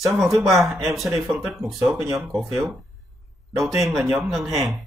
Sáng phần thứ ba em sẽ đi phân tích một số cái nhóm cổ phiếu. Đầu tiên là nhóm ngân hàng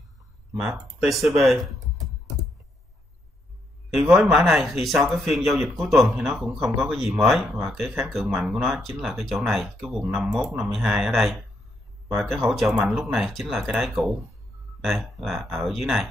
mã TCB. Thì với mã này thì sau cái phiên giao dịch cuối tuần thì nó cũng không có cái gì mới và cái kháng cự mạnh của nó chính là cái chỗ này, cái vùng 51 52 ở đây. Và cái hỗ trợ mạnh lúc này chính là cái đáy cũ. Đây là ở dưới này.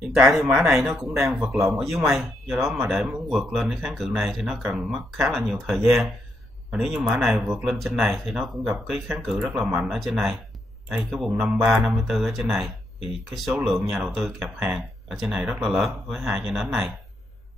Hiện tại thì mã này nó cũng đang vật lộn ở dưới mây, do đó mà để muốn vượt lên cái kháng cự này thì nó cần mất khá là nhiều thời gian và nếu như mã này vượt lên trên này thì nó cũng gặp cái kháng cự rất là mạnh ở trên này. Đây, cái vùng 53 54 ở trên này, thì cái số lượng nhà đầu tư kẹp hàng ở trên này rất là lớn với hai cái nến này.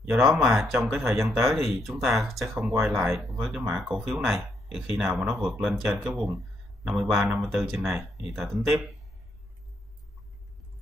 Do đó mà trong cái thời gian tới thì chúng ta sẽ không quay lại với cái mã cổ phiếu này. Thì khi nào mà nó vượt lên trên cái vùng 53 54 trên này thì ta tính tiếp.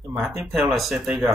Cái mã tiếp theo là CTG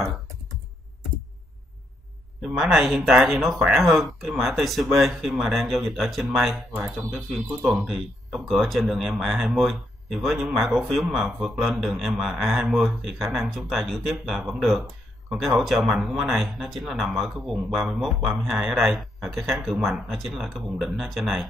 cái mã này hiện tại thì nó khỏe hơn cái mã TCB khi mà đang giao dịch ở trên mây và trong cái phiên cuối tuần thì đóng cửa trên đường MA20 thì với những mã cổ phiếu mà vượt lên đường MA20 thì khả năng chúng ta giữ tiếp là vẫn được. Còn cái hỗ trợ mạnh của mã này, nó chính là nằm ở cái vùng 31 32 ở đây. Và cái kháng cự mạnh, nó chính là cái vùng đỉnh ở trên này.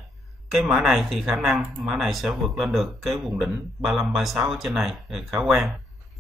Cái mã này thì khả năng mã này sẽ vượt lên được cái vùng đỉnh 35 36 ở trên này khả quan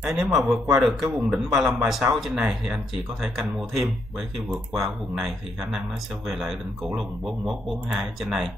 Đấy, nếu mà vượt qua được cái vùng đỉnh 35 36 trên này thì anh chị có thể canh mua thêm. Bởi khi vượt qua cái vùng này thì khả năng nó sẽ về lại đỉnh cũ là vùng 41 42 trên này.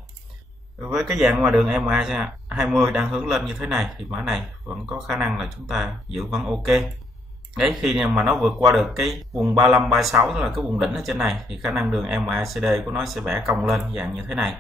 Với cái dạng mà đường EMA 20 đang hướng lên như thế này thì mã này vẫn có khả năng là chúng ta giữ vẫn ok. Đấy khi mà nó vượt qua được cái vùng 35 36 tức là cái vùng đỉnh ở trên này thì khả năng đường MACD của nó sẽ bẻ cong lên dạng như thế này.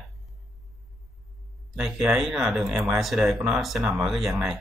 Đây khi ấy là đường MACD của nó sẽ nằm ở cái dạng này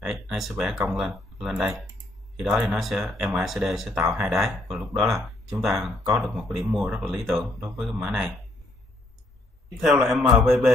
đấy, nó sẽ vẽ cong lên lên đây. Thì đó thì nó sẽ MACD sẽ tạo hai đáy, và lúc đó là chúng ta có được một điểm mua rất là lý tưởng đối với cái mã này. Tiếp theo là MVB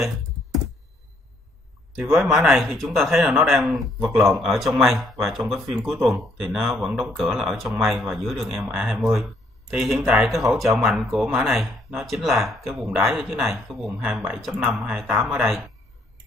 thì với mã này thì chúng ta thấy là nó đang vật lộn ở trong mây, và trong cái phiên cuối tuần thì nó vẫn đóng cửa là ở trong mây và dưới đường MA20 thì hiện tại cái hỗ trợ mạnh của mã này nó chính là cái vùng đáy ở dưới này, cái vùng 27.5 28 ở đây.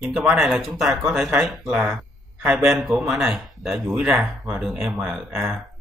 Nhưng cái mã này là chúng ta có thể thấy là hai bên của mã này đã duỗi ra và đường MA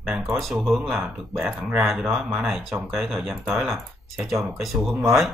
đang có xu hướng là được bẻ thẳng ra. Do đó, mã này trong cái thời gian tới là sẽ cho một cái xu hướng mới.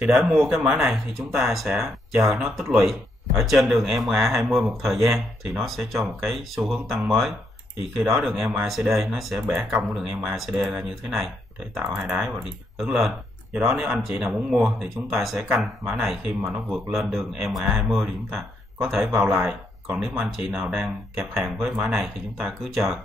Thì để mua cái mã này thì chúng ta sẽ chờ nó tích lũy ở trên đường MA20 một thời gian thì nó sẽ cho một cái xu hướng tăng mới. Thì khi đó đường MACD nó sẽ bẻ cong của đường MACD ra như thế này để tạo hai đáy và đi hướng lên. Do đó, nếu anh chị nào muốn mua thì chúng ta sẽ canh mã này khi mà nó vượt lên đường MA20 thì chúng ta có thể vào lại còn nếu mà anh chị nào đang kẹp hàng với mã này thì chúng ta cứ chờ.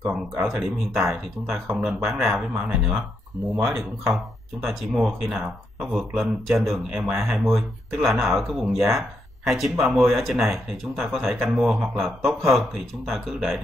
Còn ở thời điểm hiện tại thì chúng ta không nên bán ra với mã này nữa. Mua mới thì cũng không. Chúng ta chỉ mua khi nào nó vượt lên trên đường MA20 tức là nó ở cái vùng giá 2930 ở trên này thì chúng ta có thể canh mua hoặc là tốt hơn thì chúng ta cứ để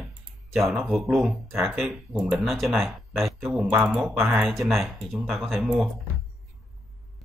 chờ nó vượt luôn cả cái vùng đỉnh ở trên này. Đây, cái vùng 31 32 ở trên này thì chúng ta có thể mua.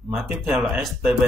Mã tiếp theo là STB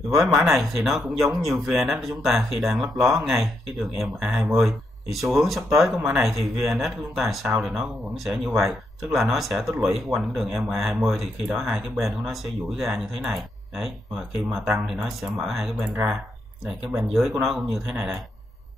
với mã này thì nó cũng giống như VNX của chúng ta khi đang lấp ló ngay cái đường MA20 thì xu hướng sắp tới của mã này thì VNX của chúng ta sao thì nó vẫn sẽ như vậy. Tức là nó sẽ tích lũy quanh cái đường MA20 thì khi đó hai cái bên của nó sẽ duỗi ra như thế này. Đấy, và khi mà tăng thì nó sẽ mở hai cái bên ra. Đây, cái bên dưới của nó cũng như thế này đây.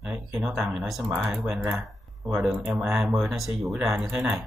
Đấy, khi nó tăng thì nó sẽ mở hai cái bên ra. Và đường MA20 nó sẽ duỗi ra như thế này.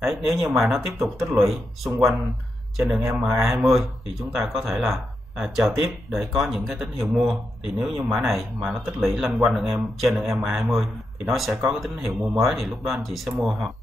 Đấy, nếu như mà nó tiếp tục tích lũy xung quanh trên đường MA20 thì chúng ta có thể là à, chờ tiếp để có những cái tín hiệu mua. Thì nếu như mã này mà nó tích lũy lên quanh đường em trên đường em 20 thì nó sẽ có cái tín hiệu mua mới thì lúc đó anh chị sẽ mua. Hoặc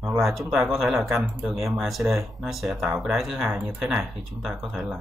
hoặc là chúng ta có thể là canh đường em ACD nó sẽ tạo cái đáy thứ hai như thế này thì chúng ta có thể là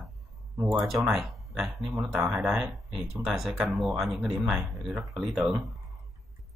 mua ở chỗ này. Đây nếu mà nó tạo hai đáy thì chúng ta sẽ canh mua ở những cái điểm này thì rất là lý tưởng.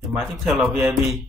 Mã tiếp theo là VIP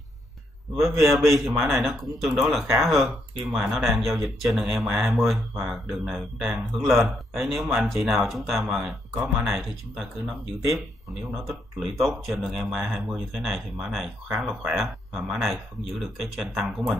với VIP thì mã này nó cũng tương đối là khá hơn. Khi mà nó đang giao dịch trên đường MA20 và đường này cũng đang hướng lên. Đấy, nếu mà anh chị nào chúng ta mà có mã này thì chúng ta cứ nắm giữ tiếp. Nếu nó tích lũy tốt trên đường MA20 như thế này thì mã này khá là khỏe và mã này vẫn giữ được cái trend tăng của mình.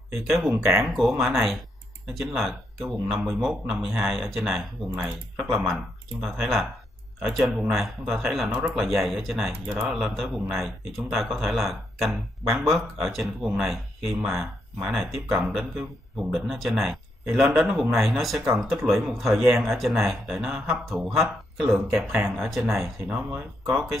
Thì cái vùng cản của mã này nó chính là cái vùng 51 52 ở trên này. Cái vùng này rất là mạnh. Chúng ta thấy là ở trên vùng này, chúng ta thấy là nó rất là dày ở trên này. Do đó lên tới vùng này thì chúng ta có thể là canh bán bớt ở trên cái vùng này khi mà mã này tiếp cận đến cái vùng đỉnh ở trên này. Thì lên đến cái vùng này, nó sẽ cần tích lũy một thời gian ở trên này để nó hấp thụ hết cái lượng kẹp hàng ở trên này thì nó mới có cái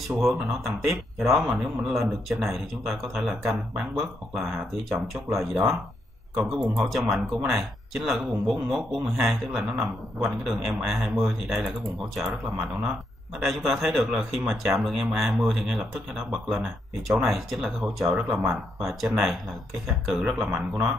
xu hướng là nó tăng tiếp. Do đó mà nếu mà nó lên được trên này thì chúng ta có thể là canh, bán bớt hoặc là hạ tỷ trọng chốt lời gì đó. Còn cái vùng hỗ trợ mạnh của cái này chính là cái vùng 41 42 tức là nó nằm quanh cái đường MA20 thì đây là cái vùng hỗ trợ rất là mạnh của nó. Ở đây chúng ta thấy được là khi mà chạm đường MA20 thì ngay lập tức nó bật lên nè. Thì chỗ này chính là cái hỗ trợ rất là mạnh và trên này là cái kháng cự rất là mạnh của nó.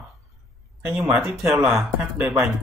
Thế nhưng mã tiếp theo là HD Bank.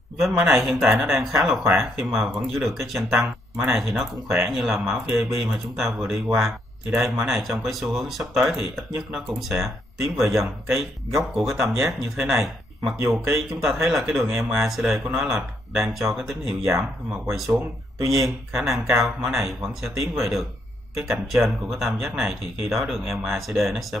Với mã này hiện tại nó đang khá là khỏe khi mà vẫn giữ được cái chân tăng. Mã này thì nó cũng khỏe như là mã VIP mà chúng ta vừa đi qua. Thì đây, mã này trong cái xu hướng sắp tới thì ít nhất nó cũng sẽ tiến về dần cái góc của cái tam giác như thế này mặc dù cái chúng ta thấy là cái đường MACD của nó là đang cho cái tín hiệu giảm mà quay xuống. Tuy nhiên, khả năng cao mã này vẫn sẽ tiến về được cái cạnh trên của cái tam giác này thì khi đó đường MACD nó sẽ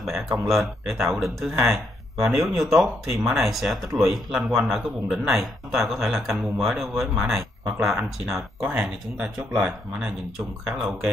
bẻ cong lên để tạo đỉnh thứ hai. Và nếu như tốt thì mã này sẽ tích lũy lanh quanh ở cái vùng đỉnh này. Chúng ta có thể là canh mua mới đối với mã này. Hoặc là anh chị nào có hàng thì chúng ta chốt lời. Mã này nhìn chung khá là ok.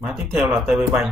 Mã tiếp theo là TP Bank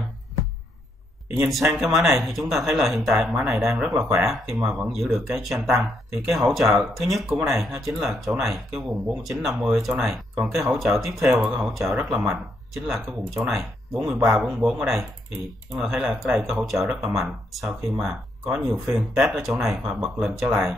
thì nhìn sang cái mã này thì chúng ta thấy là hiện tại mã này đang rất là khỏe khi mà vẫn giữ được cái trend tăng. Thì cái hỗ trợ thứ nhất của mã này nó chính là chỗ này, cái vùng 4950 chỗ này. Còn cái hỗ trợ tiếp theo và cái hỗ trợ rất là mạnh chính là cái vùng chỗ này 43 44 ở đây. Thì chúng ta thấy là cái đây cái hỗ trợ rất là mạnh sau khi mà có nhiều phiên test ở chỗ này và bật lên trở lại.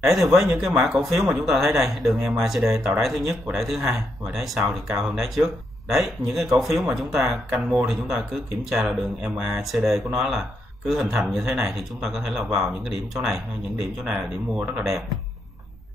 Đấy, thì với những cái mã cổ phiếu mà chúng ta thấy đây, đường MACD tạo đáy thứ nhất và đáy thứ hai. Và đáy sau thì cao hơn đáy trước đấy, những cái cổ phiếu mà chúng ta canh mua thì chúng ta cứ kiểm tra là đường MACD của nó là cứ hình thành như thế này thì chúng ta có thể là vào những cái điểm chỗ này. Những điểm chỗ này là điểm mua rất là đẹp.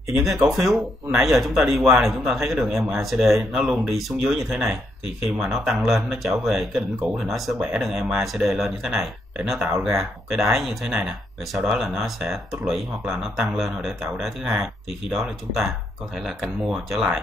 Thì những cái cổ phiếu nãy giờ chúng ta đi qua thì chúng ta thấy cái đường MACD nó luôn đi xuống dưới như thế này. Thì khi mà nó tăng lên, nó trở về cái đỉnh cũ thì nó sẽ bẻ đường MACD lên như thế này để nó tạo ra một cái đáy như thế này nè. Rồi sau đó là nó sẽ tích lũy hoặc là nó tăng lên rồi để tạo đáy thứ hai. Thì khi đó là chúng ta có thể là canh mua trở lại.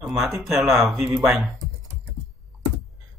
Mã tiếp theo là VPBank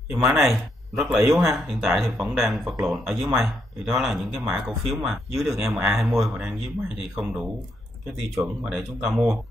thì mã này rất là yếu ha. Hiện tại thì vẫn đang vật lộn ở dưới mây thì đó là những cái mã cổ phiếu mà dưới đường MA20 và đang dưới mây thì không đủ cái tiêu chuẩn mà để chúng ta mua.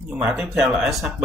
Nhưng mã tiếp theo là SHB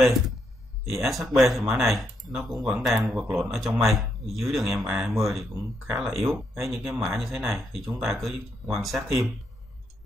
thì SHB thì mã này nó cũng vẫn đang vật lộn ở trong mây dưới đường MA20 thì cũng khá là yếu. Cái những cái mã như thế này thì chúng ta cứ quan sát thêm.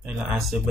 Đây là ACB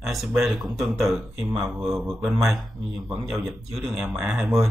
ACB thì cũng tương tự khi mà vừa vượt lên mây nhưng vẫn giao dịch dưới đường MA20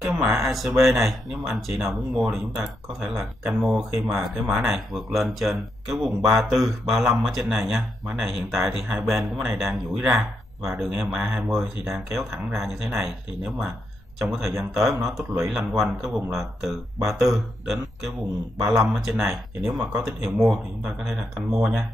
cái mã ACB này, nếu mà anh chị nào muốn mua thì chúng ta có thể là canh mua khi mà cái mã này vượt lên trên cái vùng 34 35 ở trên này nha. Mã này hiện tại thì hai bên của mã này đang duỗi ra và đường MA20 thì đang kéo thẳng ra như thế này. Thì nếu mà trong cái thời gian tới nó tích lũy lăn quanh cái vùng là từ 34 đến cái vùng 35 ở trên này, thì nếu mà có tín hiệu mua thì chúng ta có thể là canh mua nha.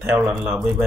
Theo lệnh LBB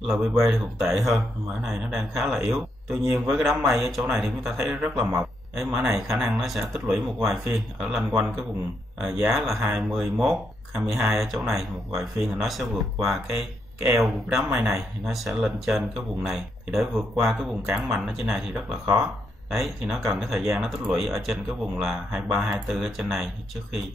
LBB thì cũng tệ hơn, mã này nó đang khá là yếu. Tuy nhiên với cái đám mây ở chỗ này thì chúng ta thấy rất là mỏng cái mã này khả năng nó sẽ tích lũy một vài phiên ở lanh quanh cái vùng à, giá là 21 22 ở chỗ này. Một vài phiên thì nó sẽ vượt qua cái cái eo của đám mây này nó sẽ lên trên cái vùng này. Thì để vượt qua cái vùng cản mạnh ở trên này thì rất là khó. Đấy, thì nó cần cái thời gian nó tích lũy ở trên cái vùng là 23 24 ở trên này trước khi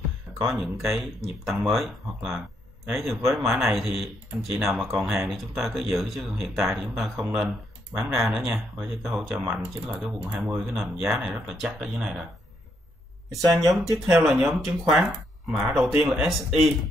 có những cái nhịp tăng mới hoặc là đấy, thì với mã này thì anh chị nào mà còn hàng thì chúng ta cứ giữ chứ, hiện tại thì chúng ta không nên bán ra nữa nha. Với cái hỗ trợ mạnh chính là cái vùng 20 cái nền giá này rất là chắc ở dưới này rồi. Sang nhóm tiếp theo là nhóm chứng khoán. Mã đầu tiên là SI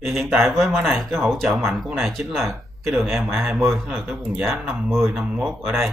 thì hiện tại với mã này, cái hỗ trợ mạnh của này chính là cái đường MA20 tức là cái vùng giá 50 51 ở đây.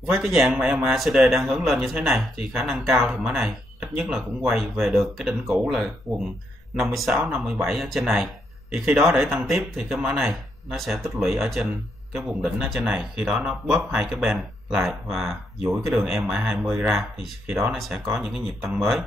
Với cái dạng mà MACD đang hướng lên như thế này, thì khả năng cao thì mã này ít nhất là cũng quay về được cái đỉnh cũ là vùng 56 57 ở trên này. Thì khi đó để tăng tiếp thì cái mã này nó sẽ tích lũy ở trên cái vùng đỉnh ở trên này, khi đó nó bóp hai cái ben lại và duỗi cái đường MA20 ra, thì khi đó nó sẽ có những cái nhịp tăng mới.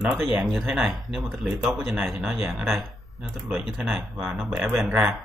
Nó cái dạng như thế này, nếu mà tích lũy tốt ở trên này thì nó dạng ở đây, nó tích lũy như thế này và nó bẻ ben ra.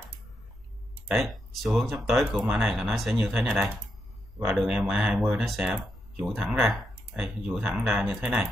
Đấy, xu hướng sắp tới của mã này là nó sẽ như thế này đây. Và đường MA20 nó sẽ duỗi thẳng ra. Đây, duỗi thẳng ra như thế này.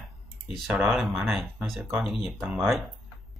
Thì sau đó là mã này nó sẽ có những nhịp tăng mới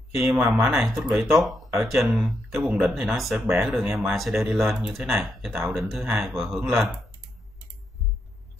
khi mà mã này tích lũy tốt ở trên cái vùng đỉnh thì nó sẽ bẻ cái đường MACD đi lên như thế này để tạo đỉnh thứ hai và hướng lên.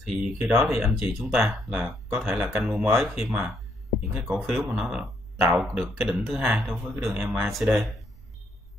Thì khi đó thì anh chị chúng ta là có thể là canh mua mới khi mà những cái cổ phiếu mà nó tạo được cái đỉnh thứ hai đối với cái đường MACD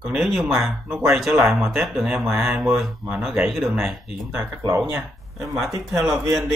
còn nếu như mà nó quay trở lại mà test đường MA20 mà nó gãy cái đường này thì chúng ta cắt lỗ nha. Mã tiếp theo là VND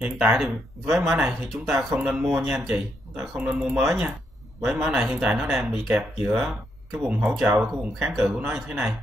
hiện tại thì với mã này thì chúng ta không nên mua nha anh chị ta không nên mua mới nha. Với mã này hiện tại nó đang bị kẹp giữa cái vùng hỗ trợ và cái vùng kháng cự của nó như thế này.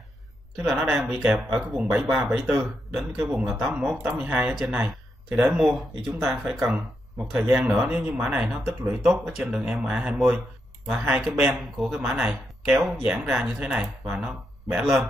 Tức là nó đang bị kẹp ở cái vùng 73 74 đến cái vùng là 81 82 ở trên này. Thì để mua thì chúng ta phải cần một thời gian nữa nếu như mã này nó tích lũy tốt ở trên đường MA20 và hai cái ben của cái mã này kéo giãn ra như thế này và nó bẻ lên.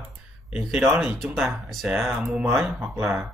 Thì khi đó thì chúng ta sẽ mua mới hoặc là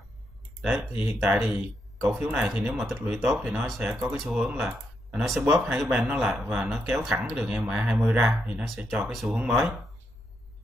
đấy, thì hiện tại thì cổ phiếu này thì nếu mà tích lũy tốt thì nó sẽ có cái xu hướng là nó sẽ bóp hai cái band nó lại và nó kéo thẳng cái đường EMA 20 ra thì nó sẽ cho cái xu hướng mới.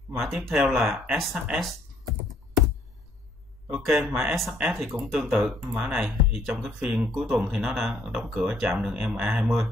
Mã tiếp theo là SHS Ok, mã SHS thì cũng tương tự. Mã này thì trong cái phiên cuối tuần thì nó đã đóng cửa chạm đường EMA 20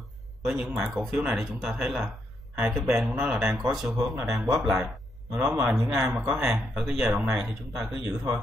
với những mã cổ phiếu này thì chúng ta thấy là hai cái band của nó là đang có xu hướng là đang bóp lại. Do đó mà những ai mà có hàng ở cái giai đoạn này thì chúng ta cứ giữ thôi.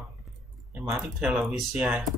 Cái mã tiếp theo là VCI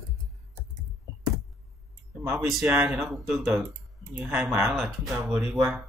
cái mã VCI thì nó cũng tương tự như hai mã là chúng ta vừa đi qua.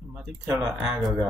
Mã tiếp theo là AGG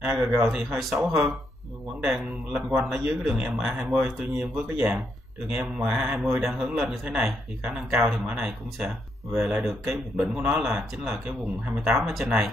AGG thì hơi xấu hơn, vẫn đang lanh quanh ở dưới cái đường MA20 tuy nhiên với cái dạng đường MA20 đang hướng lên như thế này thì khả năng cao thì mã này cũng sẽ về lại được cái vùng đỉnh của nó là chính là cái vùng 28 ở trên này.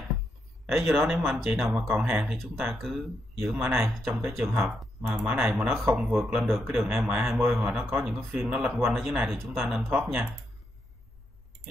Đấy, do đó nếu mà anh chị nào mà còn hàng thì chúng ta cứ giữ mã này trong cái trường hợp mà mã này mà nó không vượt lên được cái đường MA20 mà nó có những cái phiên nó lanh quanh ở dưới này thì chúng ta nên thoát nha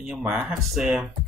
như mã HCM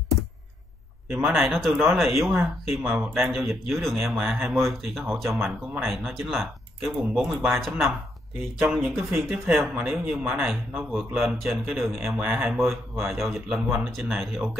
thì mã này nó tương đối là yếu ha. Khi mà đang giao dịch dưới đường EMA 20 thì cái hỗ trợ mạnh của mã này nó chính là cái vùng 43.5 thì trong những cái phiên tiếp theo mà nếu như mã này nó vượt lên trên cái đường EMA 20 và giao dịch lanh quanh ở trên này thì ok.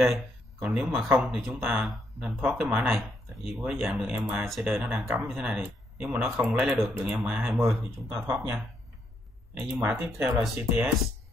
Còn nếu mà không thì chúng ta nên thoát cái mã này. Tại vì với dạng đường EMA CD nó đang cấm như thế này thì nếu mà nó không lấy ra được đường EMA 20 thì chúng ta thoát nha. Nhưng mã tiếp theo là CTS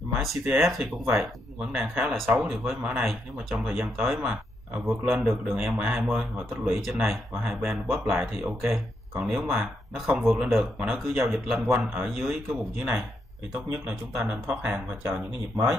mã CTS thì cũng vậy, vẫn đang khá là xấu thì với mã này. Nếu mà trong thời gian tới mà à, vượt lên được đường MA20 và tích lũy trên này và hai bên bóp lại thì ok. Còn nếu mà nó không vượt lên được, mà nó cứ giao dịch lanh quanh ở dưới cái vùng dưới này, thì tốt nhất là chúng ta nên thoát hàng và chờ những cái nhịp mới.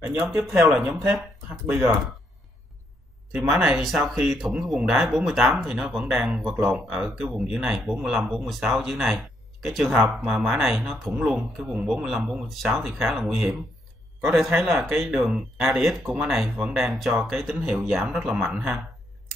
Ở nhóm tiếp theo là nhóm thép HBG thì mã này thì sau khi thủng cái vùng đáy 48 thì nó vẫn đang vật lộn ở cái vùng dưới này 45 46 dưới này cái trường hợp mà mã này nó thủng luôn, cái vùng 45 46 thì khá là nguy hiểm. Có thể thấy là cái đường ADX của mã này vẫn đang cho cái tín hiệu giảm rất là mạnh ha.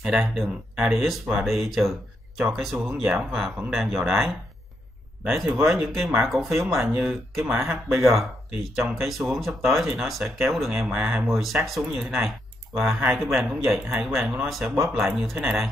Hay đây, đường ADX và DI trừ cho cái xu hướng giảm và vẫn đang dò đáy. Đấy, thì với những cái mã cổ phiếu mà như cái mã HBG thì trong cái xu hướng sắp tới thì nó sẽ kéo đường MA20 sát xuống như thế này. Và hai cái bàn cũng vậy, hai cái bàn của nó sẽ bóp lại như thế này đây.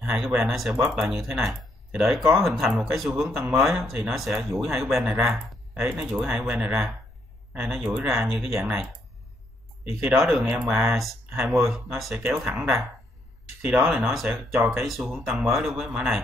Hai cái bàn nó sẽ bóp lại như thế này thì để có hình thành một cái xu hướng tăng mới thì nó sẽ duỗi hai cái bên này ra. Đấy, nó duỗi hai cái bên này ra. Hay nó duỗi ra như cái dạng này. Thì khi đó đường MA 20 nó sẽ kéo thẳng ra. Khi đó là nó sẽ cho cái xu hướng tăng mới đối với mã này.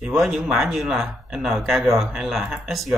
Thì với những mã như là NKG hay là HSG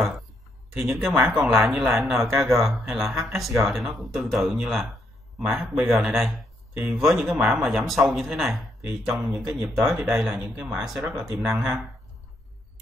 thì những cái mã còn lại như là NKG hay là HSG thì nó cũng tương tự như là mã HBG này đây. Thì với những cái mã mà giảm sâu như thế này, thì trong những cái nhịp tới thì đây là những cái mã sẽ rất là tiềm năng ha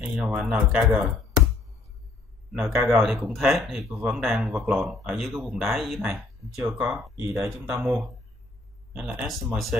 đây là NKG NKG thì cũng thế, thì cũng vẫn đang vật lộn ở dưới cái vùng đáy dưới này. Chưa có gì để chúng ta mua. Nên là SMC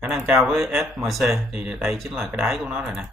khả năng cao với SMC thì đây chính là cái đáy của nó rồi nè.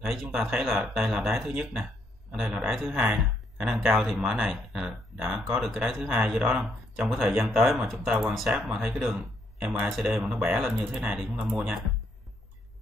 Đấy, chúng ta thấy là đây là đáy thứ nhất nè. Ở đây là đáy thứ hai nè. Khả năng cao thì mã này ờ, đã có được cái đáy thứ hai dưới đó không? trong cái thời gian tới mà chúng ta quan sát mà thấy cái đường MACD mà nó bẻ lên như thế này thì chúng ta mua nha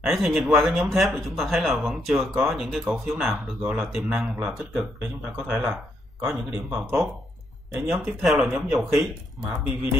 ấy thì nhìn qua cái nhóm thép thì chúng ta thấy là vẫn chưa có những cái cổ phiếu nào được gọi là tiềm năng hoặc là tích cực để chúng ta có thể là có những cái điểm vào tốt. Để nhóm tiếp theo là nhóm dầu khí mã BVD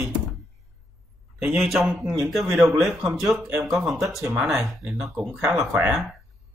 thì như trong những cái video clip hôm trước em có phân tích thì mã này thì nó cũng khá là khỏe.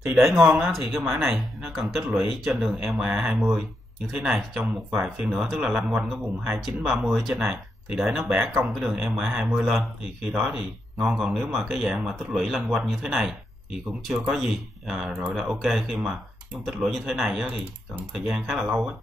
Thì để ngon á, thì cái mã này nó cần tích lũy trên đường MA20 như thế này trong một vài phiên nữa tức là lăn quanh cái vùng 2930 trên này. Thì để nó bẻ cong cái đường MA20 lên thì khi đó thì ngon còn nếu mà cái dạng mà tích lũy lanh quanh như thế này thì cũng chưa có gì à, rồi là ok khi mà nhưng tích lũy như thế này á, thì cần thời gian khá là lâu ấy.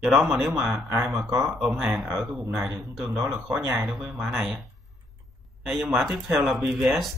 do đó mà nếu mà ai mà có ôm hàng ở cái vùng này thì cũng tương đối là khó nhai đối với mã này á. Hay những mã tiếp theo là BVS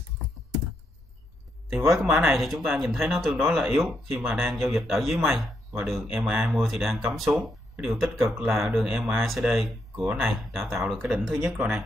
thì với cái mã này thì chúng ta nhìn thấy nó tương đối là yếu khi mà đang giao dịch ở dưới mây và đường MA20 thì đang cắm xuống cái điều tích cực là đường MACD của này đã tạo được cái đỉnh thứ nhất rồi này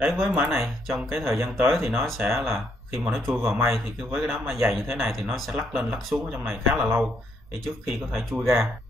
đấy, với mã này, trong cái thời gian tới thì nó sẽ là khi mà nó chui vào mây thì cái, với cái đám mây dày như thế này thì nó sẽ lắc lên, lắc xuống ở trong này khá là lâu để trước khi có thể chui ra.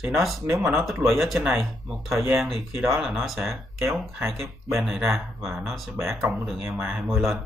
Thì nó, nếu mà nó tích lũy ở trên này một thời gian thì khi đó là nó sẽ kéo hai cái bên này ra và nó sẽ bẻ cong đường EMA 20 lên.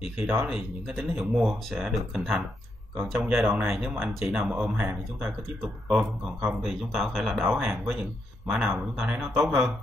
Thì khi đó thì những cái tín hiệu mua sẽ được hình thành. Còn trong giai đoạn này, nếu mà anh chị nào mà ôm hàng thì chúng ta cứ tiếp tục ôm. Còn không thì chúng ta có thể là đảo hàng với những mã nào mà chúng ta thấy nó tốt hơn.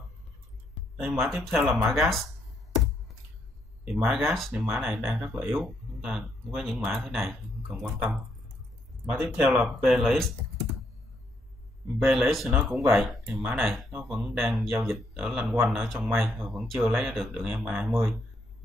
Đây, mã tiếp theo là mã gas thì mã gas, thì mã này đang rất là yếu. Chúng ta với những mã thế này, không cần quan tâm. Mã tiếp theo là PLX PLX nó cũng vậy. Thì mã này nó vẫn đang giao dịch ở lanh quanh ở trong may và vẫn chưa lấy được đường MA20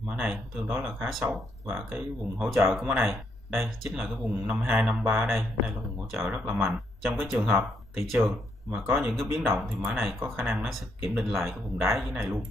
mã này tương đối là khá xấu. Và cái vùng hỗ trợ của mã này, đây chính là cái vùng 52 53 ở đây. Đây là vùng hỗ trợ rất là mạnh. Trong cái trường hợp thị trường mà có những cái biến động thì mã này có khả năng nó sẽ kiểm định lại cái vùng đáy dưới này luôn.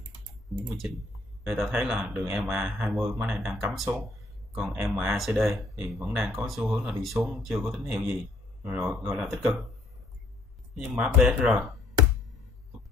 49 đây ta thấy là đường MA 20 mã này đang cắm xuống. Còn MACD thì vẫn đang có xu hướng là đi xuống, chưa có tín hiệu gì rồi gọi là tích cực. Nhưng mã PSR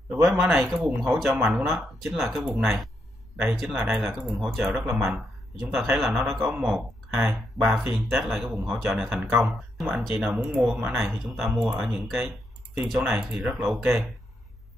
với mã này, cái vùng hỗ trợ mạnh của nó chính là cái vùng này. Đây chính là, đây là cái vùng hỗ trợ rất là mạnh. Chúng ta thấy là nó đã có một, hai, ba phiên test lại cái vùng hỗ trợ này thành công. Nếu mà anh chị nào muốn mua mã này thì chúng ta mua ở những cái phiên chỗ này thì rất là ok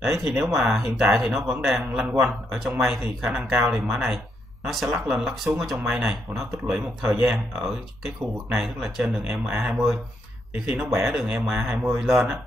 đấy, thì nếu mà hiện tại thì nó vẫn đang lanh quanh ở trong mây thì khả năng cao thì mã này nó sẽ lắc lên, lắc xuống ở trong mây này. Của nó tích lũy một thời gian ở cái khu vực này, tức là trên đường MA20 thì khi nó bẻ đường MA20 lên á,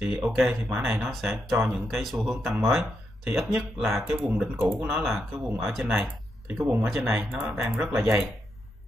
thì ok, thì mã này nó sẽ cho những cái xu hướng tăng mới. Thì ít nhất là cái vùng đỉnh cũ của nó là cái vùng ở trên này. Thì cái vùng ở trên này nó đang rất là dày.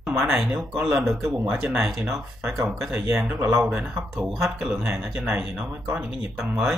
Mã này nếu có lên được cái vùng ở trên này thì nó phải cần cái thời gian rất là lâu để nó hấp thụ hết cái lượng hàng ở trên này thì nó mới có những cái nhịp tăng mới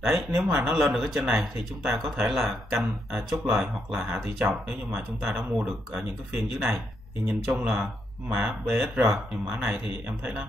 đấy nếu mà nó lên được ở trên này thì chúng ta có thể là canh à, chốt lời hoặc là hạ tỷ trọng. Nếu như mà chúng ta đã mua được ở những cái phiên dưới này thì nhìn chung là mã BSR thì mã này thì em thấy nó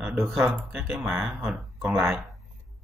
à, được hơn các cái mã còn lại.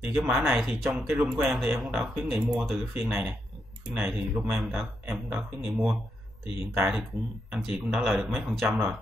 Thì cái mã này thì trong cái room của em thì em cũng đã khuyến nghị mua từ cái phiên này này phiên này thì room em đã em cũng đã khuyến nghị mua. Thì hiện tại thì cũng anh chị cũng đã lời được mấy phần trăm rồi.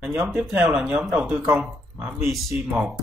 Và nhóm tiếp theo là nhóm đầu tư công mã BC1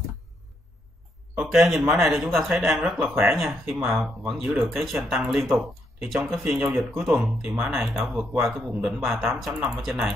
Ok nhìn mã này thì chúng ta thấy đang rất là khỏe nha. Khi mà vẫn giữ được cái trend tăng liên tục. Thì trong cái phiên giao dịch cuối tuần thì mã này đã vượt qua cái vùng đỉnh 38.5 ở trên này.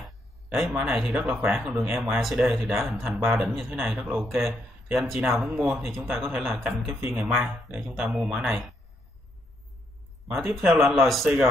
Đấy mã này thì rất là khỏe còn đường MACD thì đã hình thành ba đỉnh như thế này rất là ok. Thì anh chị nào muốn mua thì chúng ta có thể là cạnh cái phiên ngày mai để chúng ta mua mã này. Mã tiếp theo là LCG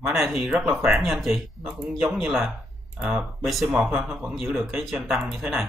mã này thì rất là khỏe nha anh chị. Nó cũng giống như là à, uh, BC1 thôi nó vẫn giữ được cái trên tăng như thế này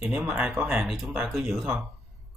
thì nếu mà ai có hàng thì chúng ta cứ giữ thôi.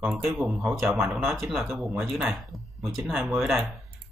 Còn cái vùng hỗ trợ mạnh của nó chính là cái vùng ở dưới này 1920 ở đây.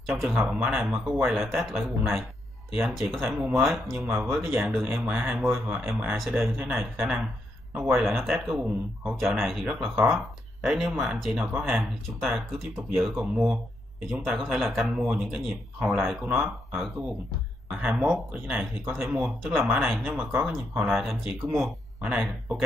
Trong trường hợp mã này mà có quay lại test lại cái vùng này, thì anh chị có thể mua mới, nhưng mà với cái dạng đường MA20 và MACD như thế này khả năng nó quay lại nó test cái vùng hỗ trợ này thì rất là khó. Đấy, nếu mà anh chị nào có hàng thì chúng ta cứ tiếp tục giữ, còn mua thì chúng ta có thể là canh mua những cái nhịp hồi lại của nó ở cái vùng 21 ở dưới này thì có thể mua. Tức là mã này nếu mà có cái nhịp hồi lại thì anh chị cứ mua. Mã này, ok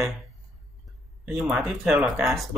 nhưng mã tiếp theo là KSB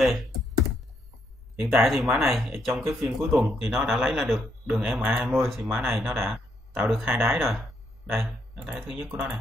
hiện tại thì mã này, trong cái phiên cuối tuần thì nó đã lấy ra được đường MA20 thì mã này nó đã tạo được hai đáy rồi. Đây đáy thứ nhất của nó nè.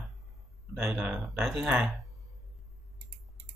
Đây là đáy thứ hai.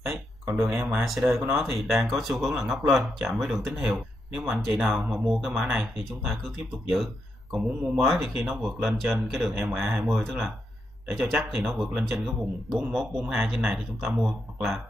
Đấy, còn đường MACD của nó thì đang có xu hướng là ngóc lên, chạm với đường tín hiệu. Nếu mà anh chị nào mà mua cái mã này thì chúng ta cứ tiếp tục giữ. Còn muốn mua mới thì khi nó vượt lên trên cái đường MA20 tức là để cho chắc thì nó vượt lên trên cái vùng 41 42 trên này thì chúng ta mua. Hoặc là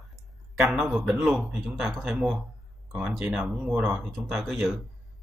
canh nó vượt đỉnh luôn thì chúng ta có thể mua. Còn anh chị nào muốn mua rồi thì chúng ta cứ giữ.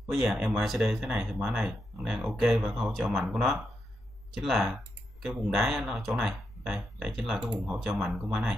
Với dàn MACD thế này thì mã này đang ok và hỗ trợ mạnh của nó. Chính là cái vùng đáy nó chỗ này. Đây đây chính là cái vùng hỗ trợ mạnh của mã này.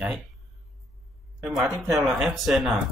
Đấy. Cái mã tiếp theo là FCN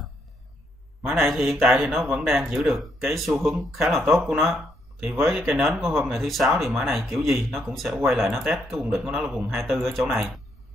mã này thì hiện tại thì nó vẫn đang giữ được cái xu hướng khá là tốt của nó. Thì với cái cây nến của hôm ngày thứ sáu thì mã này kiểu gì nó cũng sẽ quay lại nó test. Cái vùng đỉnh của nó là vùng 24 ở chỗ này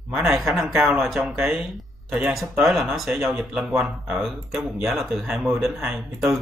mã này khả năng cao là trong cái thời gian sắp tới là nó sẽ giao dịch lân quanh ở cái vùng giá là từ 20 đến 24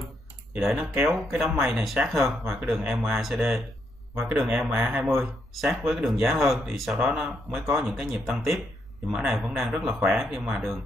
thì để nó kéo cái đám mây này sát hơn và cái đường MACD và cái đường MA20 sát với cái đường giá hơn thì sau đó nó mới có những cái nhịp tăng tiếp. Thì mã này vẫn đang rất là khỏe khi mà đường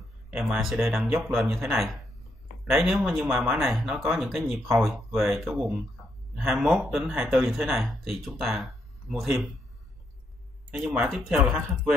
MACD đang dốc lên như thế này. Đấy, nếu mà nhưng mà mã này nó có những cái nhịp hồi về cái vùng 21 đến 24 như thế này thì chúng ta mua thêm. Thế nhưng mã tiếp theo là HHV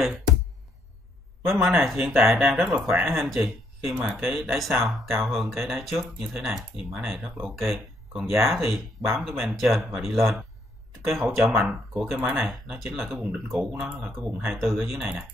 với mã này thì hiện tại đang rất là khỏe anh chị. Khi mà cái đáy sau cao hơn cái đáy trước như thế này thì mã này rất là ok. Còn giá thì bám cái bên trên và đi lên. Cái hỗ trợ mạnh của cái mã này nó chính là cái vùng đỉnh cũ của nó là cái vùng 24 ở dưới này nè.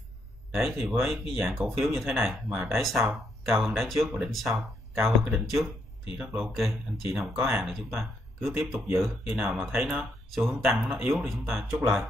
Đấy, thì với cái dạng cổ phiếu như thế này mà đáy sau cao hơn đáy trước và đỉnh sau cao hơn cái đỉnh trước thì rất là ok. Anh chị nào có hàng thì chúng ta cứ tiếp tục giữ. Khi nào mà thấy nó xu hướng tăng, nó yếu thì chúng ta chốt lời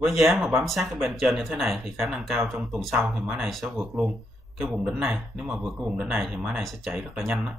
với giá mà bám sát cái bên trên như thế này thì khả năng cao trong tuần sau thì mã này sẽ vượt luôn cái vùng đỉnh này. Nếu mà vượt cái vùng đỉnh này thì mã này sẽ chạy rất là nhanh đó.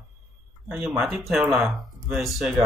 Nhưng mã tiếp theo là VCG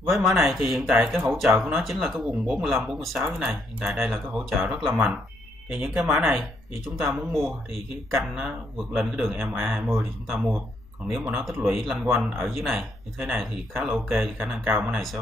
với mã này thì hiện tại cái hỗ trợ của nó chính là cái vùng 45 46 như này. Hiện tại đây là cái hỗ trợ rất là mạnh. Thì những cái mã này thì chúng ta muốn mua thì cái canh nó vượt lên cái đường MA20 thì chúng ta mua. Còn nếu mà nó tích lũy lanh quanh ở dưới này như thế này thì khá là ok, thì khả năng cao mã này sẽ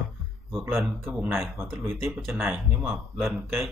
vượt lên cái vùng này và tích lũy tiếp ở trên này. Nếu mà lên cái,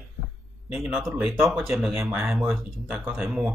nếu như nó tích lũy tốt ở trên đường MA20 thì chúng ta có thể mua.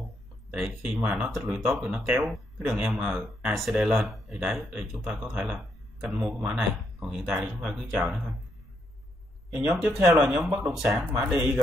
Để khi mà nó tích lũy tốt thì nó kéo cái đường MACD lên. Thì đấy, thì chúng ta có thể là canh mua cái mã này. Còn hiện tại thì chúng ta cứ chờ nó thôi. Thì nhóm tiếp theo là nhóm bất động sản, mã DIG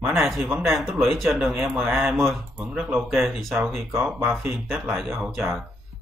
mã này thì vẫn đang tích lũy trên đường MA20 vẫn rất là ok. Thì sau khi có 3 phiên test lại cái hỗ trợ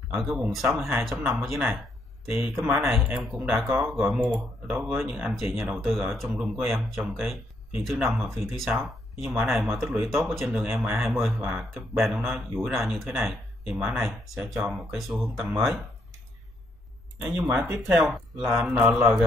ở cái vùng 62.5 ở dưới này thì cái mã này em cũng đã có gọi mua đối với những anh chị nhà đầu tư ở trong room của em trong cái phiên thứ năm và phiên thứ sáu. Nhưng mã này mà tích lũy tốt ở trên đường MA20 và cái band của nó duỗi ra như thế này, thì mã này sẽ cho một cái xu hướng tăng mới. Nếu như mã tiếp theo là NLG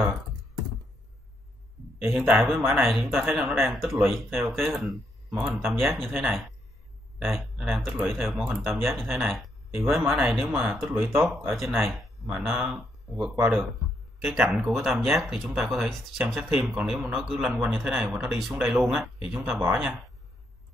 thì hiện tại với mã này thì chúng ta thấy là nó đang tích lũy theo cái hình, mẫu hình tam giác như thế này. Đây, nó đang tích lũy theo mẫu hình tam giác như thế này. Thì với mã này nếu mà tích lũy tốt ở trên này mà nó vượt qua được. Cái cạnh của cái tam giác thì chúng ta có thể xem xét thêm, còn nếu mà nó cứ lanh quanh như thế này và nó đi xuống đây luôn á, thì chúng ta bỏ nha.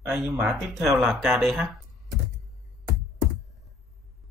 Đây nhưng mã tiếp theo là KDH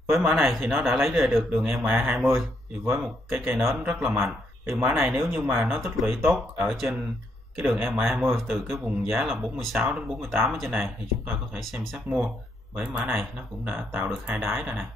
với mã này thì nó đã lấy ra được đường MA20 thì với một cái cây nến rất là mạnh. Thì mã này nếu như mà nó tích lũy tốt ở trên cái đường MA20 từ cái vùng giá là 46 đến 48 ở trên này, thì chúng ta có thể xem xét mua. Với mã này nó cũng đã tạo được hai đáy rồi nè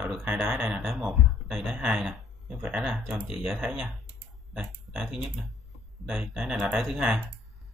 tạo được hai đáy đây là đáy một đây đáy hai nè. Cái vẽ ra cho anh chị dễ thấy nha. Đây đáy thứ nhất nè. Đây đáy này là đáy thứ hai.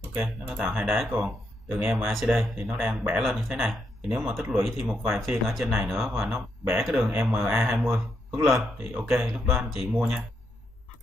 Ok, nó tạo hai đáy còn đường MACD thì nó đang bẻ lên như thế này. Thì nếu mà tích lũy thì một vài phiên ở trên này nữa và nó bẻ cái đường MA20 hướng lên thì ok, lúc đó anh chị mua nha.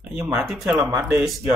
Nhưng mã tiếp theo là mã DSG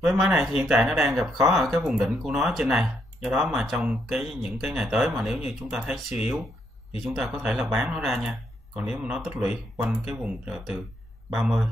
với mã này thì hiện tại nó đang gặp khó ở cái vùng đỉnh của nó trên này. Do đó mà trong cái, những cái ngày tới mà nếu như chúng ta thấy suy yếu thì chúng ta có thể là bán nó ra nha. Còn nếu mà nó tích lũy quanh cái vùng ờ, từ 30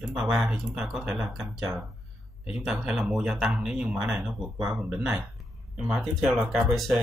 đến 33 thì chúng ta có thể là canh chờ. Để chúng ta có thể là mua gia tăng nếu như mã này nó vượt qua vùng đỉnh này. Mã tiếp theo là KBC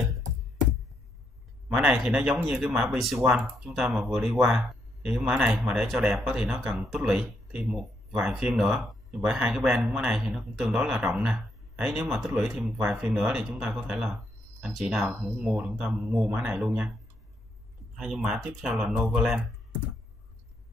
mã này thì nó giống như cái mã BC1 chúng ta mà vừa đi qua. Thì cái mã này mà để cho đẹp thì nó cần tích lũy thì một vài phiên nữa. Bởi hai cái band của mã này thì nó cũng tương đối là rộng nè. Ấy nếu mà tích lũy thêm một vài phiên nữa thì chúng ta có thể là anh chị nào muốn mua chúng ta mua mã này luôn nha hay như mã tiếp theo là Novaland.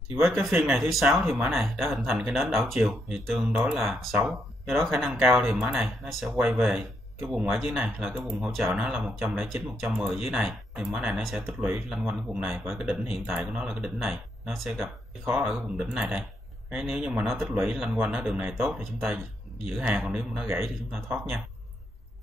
Thì với cái phiên ngày thứ sáu thì mã này đã hình thành cái nến đảo chiều thì tương đối là xấu. Do đó khả năng cao thì mã này nó sẽ quay về cái vùng ở dưới này là cái vùng hỗ trợ nó là 109 110 dưới này. Thì mã này nó sẽ tích lũy lăn quanh cái vùng này và cái đỉnh hiện tại của nó là cái đỉnh này. Nó sẽ gặp cái khó ở cái vùng đỉnh này đây. Đấy, nếu như mà nó tích lũy lăn quanh ở đường này tốt thì chúng ta giữ hàng còn nếu mà nó gãy thì chúng ta thoát nha.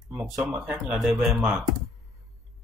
Một số mã khác như là DVM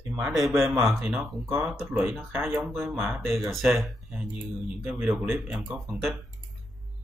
thì mã DBM thì nó cũng có tích lũy nó khá giống với mã DGC à, như những cái video clip em có phân tích.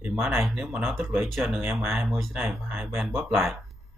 Thì mã này nếu mà nó tích lũy trên đường MA20 thế này và hai bên bóp lại.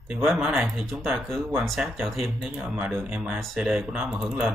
Thì với mã này thì chúng ta cứ quan sát chờ thêm nếu như mà đường MACD của nó mà hướng lên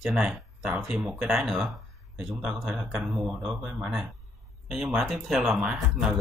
trên này tạo thêm một cái đáy nữa thì chúng ta có thể là canh mua đối với mã này. Nhưng mã tiếp theo là mã HNG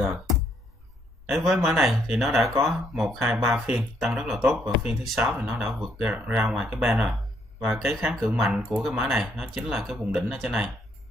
Đấy, với mã này thì nó đã có 1 2 3 phiên tăng rất là tốt và phiên thứ sáu thì nó đã vượt ra, ra ngoài cái band rồi và cái kháng cự mạnh của cái mã này nó chính là cái vùng đỉnh ở trên này.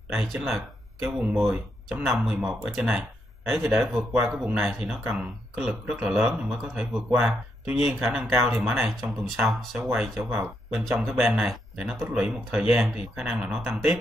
Đây chính là cái vùng 10.5 11 ở trên này. Đấy, thì để vượt qua cái vùng này thì nó cần cái lực rất là lớn mới có thể vượt qua. Tuy nhiên, khả năng cao thì mã này trong tuần sau sẽ quay trở vào bên trong cái band này để nó tích lũy một thời gian thì khả năng là nó tăng tiếp.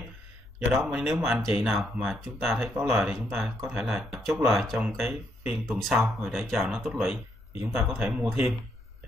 Do đó nếu mà anh chị nào mà chúng ta thấy có lời thì chúng ta có thể là chốt lời trong cái phiên tuần sau rồi để chờ nó tích lũy thì chúng ta có thể mua thêm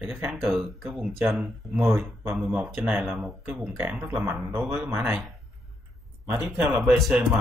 để cái kháng cự cái vùng trên 10 và 11 trên này là một cái vùng cản rất là mạnh đối với cái mã này. Mã tiếp theo là BCM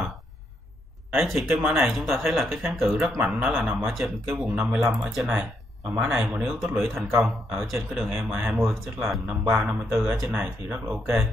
ấy, thì cái mã này chúng ta thấy là cái kháng cự rất mạnh, nó là nằm ở trên cái vùng 55 ở trên này. Và mã này mà nếu tích lũy thành công ở trên cái đường MA20 tức là 53 54 ở trên này thì rất là ok.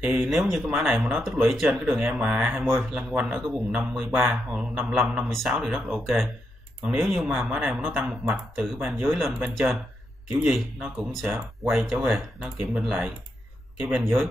Thì nếu như cái mã này mà nó tích lũy trên cái đường EMA20 lăn quanh ở cái vùng 53 hoặc 55 56 thì rất là ok. Còn nếu như mà mã này mà nó tăng một mạch từ cái bên dưới lên bên trên kiểu gì nó cũng sẽ quay trở về, nó kiểm định lại cái bên dưới.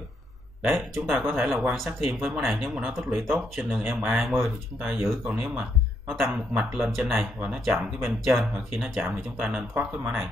Đấy, chúng ta có thể là quan sát thêm với mã này, nếu mà nó tích lũy tốt trên đường MA20 thì chúng ta giữ. Còn nếu mà nó tăng một mạch lên trên này và nó chạm cái bên trên, và khi nó chạm thì chúng ta nên thoát cái mã này.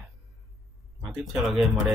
Mã tiếp theo là GMD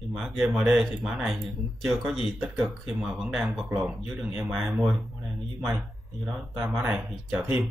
thì mã GMD thì mã này cũng chưa có gì tích cực khi mà vẫn đang vật lộn dưới đường MA20 nó đang ở dưới mây. Do đó ta mã này thì chờ thêm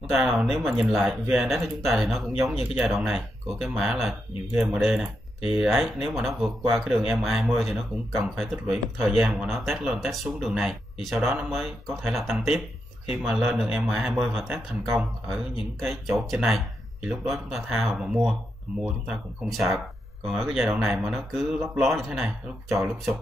chúng ta nếu mà nhìn lại VN Index của chúng ta thì nó cũng giống như cái giai đoạn này của cái mã là VMD này. Thì đấy, nếu mà nó vượt qua cái đường MA20 thì nó cũng cần phải tích lũy một thời gian mà nó test lên, test xuống đường này. Thì sau đó nó mới có thể là tăng tiếp. Khi mà lên đường MA20 và test thành công ở những cái chỗ trên này, thì lúc đó chúng ta tha hồ mà mua. Mua chúng ta cũng không sợ. Còn ở cái giai đoạn này mà nó cứ lấp ló như thế này, lúc trồi lúc sụp,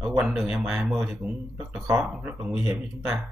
ở quanh đường MA20 thì cũng rất là khó, rất là nguy hiểm cho chúng ta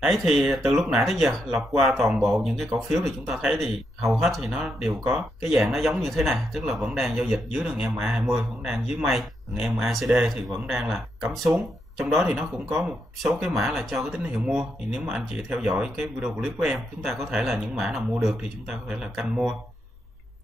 ấy thì từ lúc nãy tới giờ lọc qua toàn bộ những cái cổ phiếu thì chúng ta thấy thì hầu hết thì nó đều có cái dạng nó giống như thế này, tức là vẫn đang giao dịch dưới đường MA20 vẫn đang dưới mây, đường MACD thì vẫn đang là cắm xuống. Trong đó thì nó cũng có một số cái mã là cho cái tín hiệu mua. Thì nếu mà anh chị theo dõi cái video clip của em, chúng ta có thể là những mã nào mua được thì chúng ta có thể là canh mua.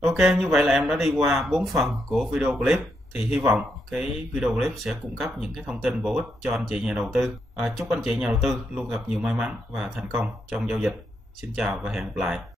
Ok, như vậy là em đã đi qua bốn phần của video clip thì hy vọng cái video clip sẽ cung cấp những cái thông tin bổ ích cho anh chị nhà đầu tư. À, chúc anh chị nhà đầu tư luôn gặp nhiều may mắn và thành công trong giao dịch. Xin chào và hẹn gặp lại.